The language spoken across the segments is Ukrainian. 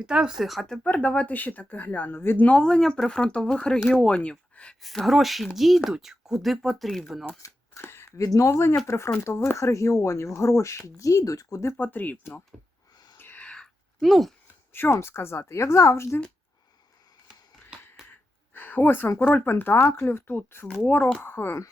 Вітаю всіх. А тепер давайте ще таке гляну. Відновлення прифронтових регіонів. Гроші дійдуть куди потрібно. Відновлення прифронтових регіонів. Гроші дійдуть куди потрібно. Ну, що вам сказати? Як завжди. Ось вам король Пентаклів, тут ворог е,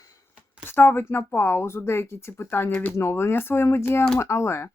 ставить на паузу деякі ці питання відновлення своїми діями, але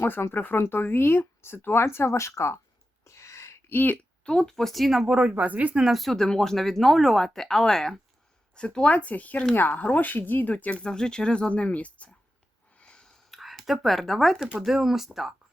ось вам прифронтові, ситуація важка. І тут постійна боротьба. Звісно, не всюди можна відновлювати, але ситуація херня. Гроші дійдуть, як завжди, через одне місце. Тепер давайте подивимось так.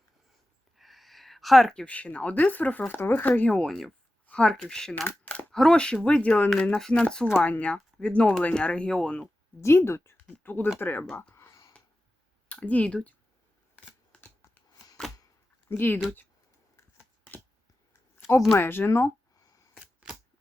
Харківщина один з прифронтових регіонів. Харківщина. Гроші виділені на фінансування відновлення регіону. Дійдуть туди треба. Дійдуть. Дійдуть. Обмежено.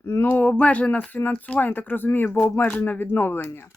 Ну, обмежено фінансування, так розумію, бо обмежено відновлення.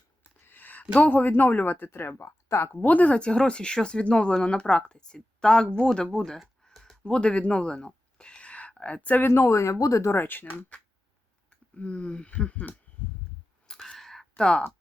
Довго відновлювати треба. Так, буде за ці гроші щось відновлено на практиці? Так, буде, буде. Буде відновлено. Е, Це відновлення буде доречним. Так.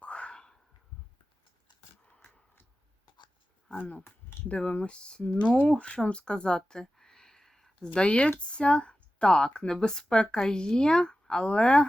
Ану, дивимось. Ну, що вам сказати? Здається, так, небезпека є, але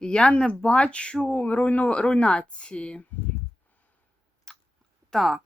я не бачу руйну... руйнації. Так,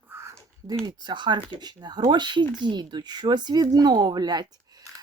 дивіться, Харківщина. Гроші дійдуть, щось відновлять.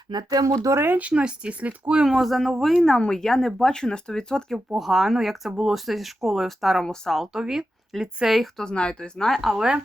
На тему доречності слідкуємо за новинами. Я не бачу на 100% погано, як це було зі школою в Старому Салтові. Ліцей, хто знає, той знає, але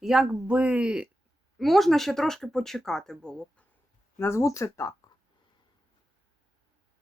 якби можна ще трошки почекати було б. Назву це так.